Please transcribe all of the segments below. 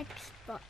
Xbox.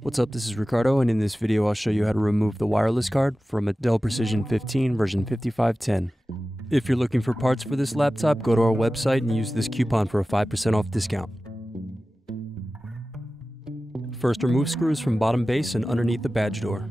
What's up, this is Ricardo, and in this video I'll show you how to remove the wireless card from a Dell Precision 15 version 5510. If you're looking for parts for this laptop, go to our website and use this coupon for a 5% off discount. First remove screws from bottom base and underneath the badge door.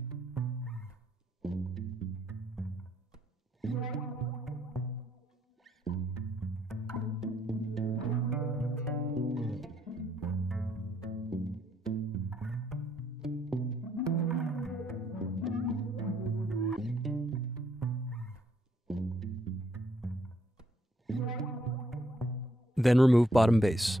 Then remove bottom base.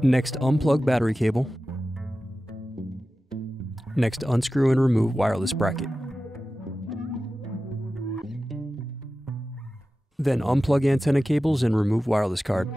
Next, unplug battery cable. Next, unscrew and remove wireless bracket. Then unplug antenna cables and remove wireless card.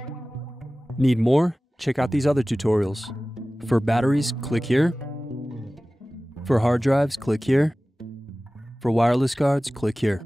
Need more? Check out these other tutorials. For batteries, click here. For hard drives, click here. For wireless cards, click here.